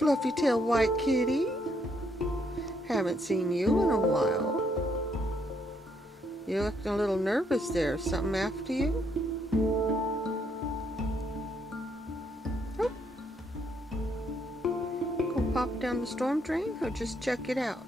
fluffy tail white kitty. Haven't seen you in a while. You look a little nervous there. Something after you? Oh. Go pop down the storm drain or just check it out?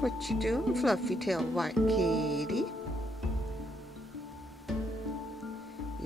What you doing, fluffy tail white kitty?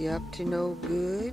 You up to no good?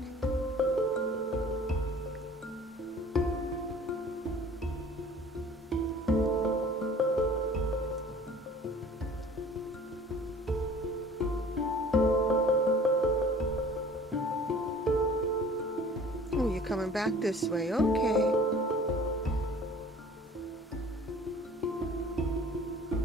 Oh, you're coming back this way. Okay.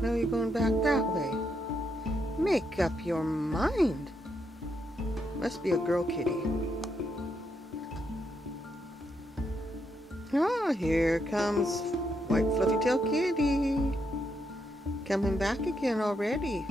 Now you're going back that way. Make up your mind. Must be a girl kitty. Oh, here comes white fluffy tail kitty. Coming back again already.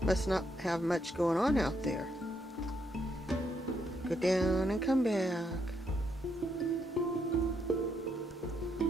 Must not have much going on out there. Go down and come back.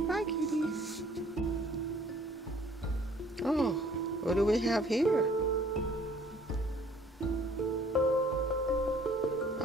Bye, kitty. Oh, what do we have here?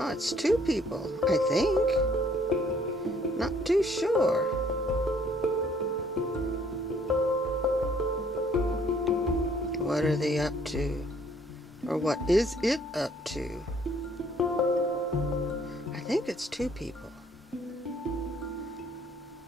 Oh, it's two people, I think. Not too sure. What are they up to? Or what is it up to? I think it's two people.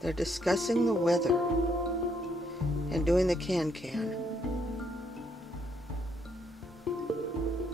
They're discussing the weather and doing the can-can.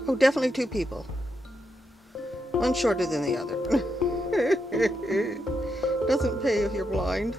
Oh, definitely two people. One shorter than the other. Doesn't pay if you're blind.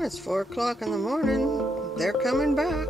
It's four o'clock in the morning. They're coming back.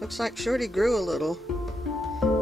Looks like Shorty grew a little.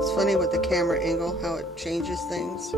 It's funny with the camera angle how it changes things.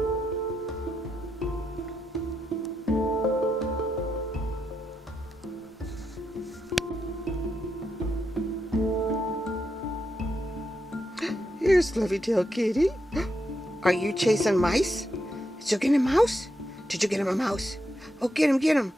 Here's Fluffy Tail Kitty. Are you chasing mice? Did you get a mouse? Did you get him a mouse? Oh, get him, get him.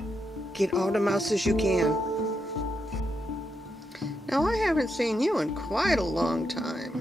Get all the mouses you can. Now, I haven't seen you in quite a long time.